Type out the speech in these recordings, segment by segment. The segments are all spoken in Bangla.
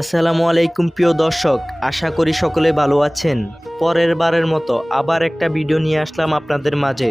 আসসালামু আলাইকুম প্রিয় দর্শক, আশা করি সকলে ভালো আছেন। পরের বারের মতো আবার একটা ভিডিও নিয়ে আসলাম আপনাদের মাঝে।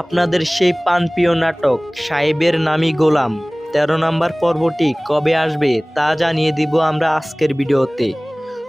আপনাদের সেই পানপ্রিয় নাটক, সাহেবের নামি গোলাম। তেরো নম্বর পর্বটি কবে আসবে তা জানিয়ে দিব আমরা আজকের ভিডিওতে।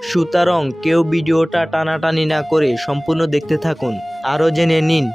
সুতরাং কেউ ভিডিওটা টানাটানি না করে সম্পূর্ণ দেখতে থাকুন। আরও জেনে নিন,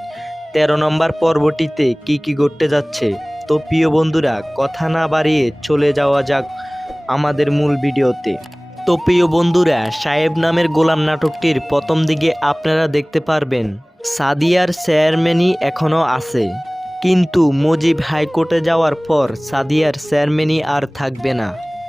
তেরো নম্বর পর্বটিতে কি কি ঘটতে যাচ্ছে। তো প্রিয় বন্ধুরা, কথা না বাড়িয়ে চলে যাওয়া যাক আমাদের মূল ভিডিওতে। তো প্রিয় বন্ধুরা, সাহেব নামের গোলাম নাটকটির প্রথম দিকে আপনারা দেখতে পারবেন, সাদিয়ার চেয়ারম্যানই এখনও আছে। কিন্তু মুজিব হাইকোর্টে যাওয়ার পর সাদিয়ার চেয়ারম্যানই আর থাকবে না।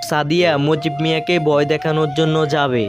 সাদিয়া মুজিব মিয়াকে ভয় দেখানোর জন্য যাবে।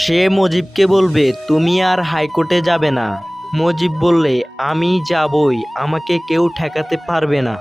সে মুজিবকে বলবে, তুমি আর হাইকোর্টে যাবে না। মুজিব বললে, আমি যাবই, আমাকে কেউ ঠেকাতে পারবে না।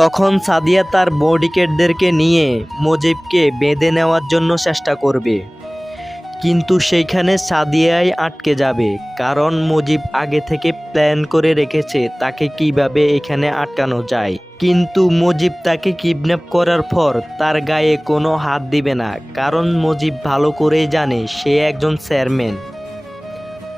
তখন সাদিয়া তার বডিকেটদেরকে নিয়ে মজিবকে বেঁধে নেওয়ার জন্য চেষ্টা করবে। কিন্তু সেইখানে সাদিয়াই আটকে যাবে, কারণ মুজিব আগে থেকে প্ল্যান করে রেখেছে তাকে কীভাবে এখানে আটকানো যায়। কিন্তু মুজিব তাকে কিডন্যাপ করার পর তার গায়ে কোনো হাত দিবে না, কারণ মুজিব ভালো করেই জানে সে একজন চেয়ারম্যান।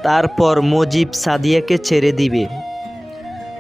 তারপর মুজিব সাদিয়াকে ছেড়ে দিবে।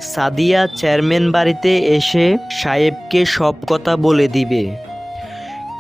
সাদিয়া চেয়ারম্যান বাড়িতে এসে সাহেবকে সব কথা বলে দিবে।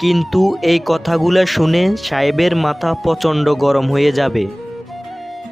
কিন্তু এই কথাগুলো শুনে সাহেবের মাথা প্রচণ্ড গরম হয়ে যাবে।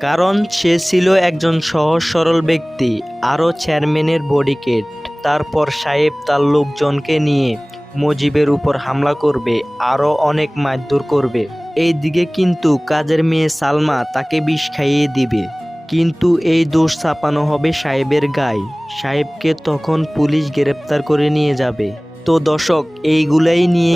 কারণ সে ছিল একজন সহজ সরল ব্যক্তি, আরও চেয়ারম্যানের বডিকেট। তারপর সাহেব তার লোকজনকে নিয়ে মজিবের উপর হামলা করবে, আরও অনেক মারধর করবে। এই দিকে কিন্তু কাজের মেয়ে সালমা তাকে বিষ খাইয়ে দিবে। কিন্তু এই দোষ চাপানো হবে সাহেবের গায়ে। সাহেবকে তখন পুলিশ গ্রেপ্তার করে নিয়ে যাবে। তো দর্শক, এইগুলাই নিয়ে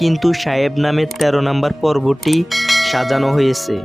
কিন্তু সাহেব নামের তেরো নম্বর পর্বটি সাজানো হয়েছে।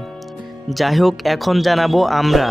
যাই হোক, এখন জানাব আমরা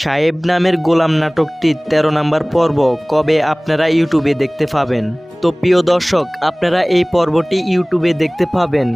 সাহেব নামের গোলাম নাটকটি তেরো নম্বর পর্ব কবে আপনারা ইউটিউবে দেখতে পাবেন। তো প্রিয় দর্শক, আপনারা এই পর্বটি ইউটিউবে দেখতে পাবেন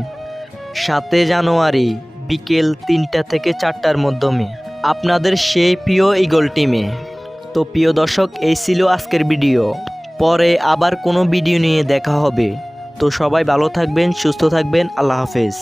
সাতে জানুয়ারি বিকেল তিনটা থেকে চারটার মাধ্যমে। আপনাদের সেই প্রিয় ইগল টিমে তো প্রিয় দর্শক, এই ছিল আজকের ভিডিও। পরে আবার কোনো ভিডিও নিয়ে দেখা হবে। তো সবাই ভালো থাকবেন, সুস্থ থাকবেন, আল্লাহ হাফেজ।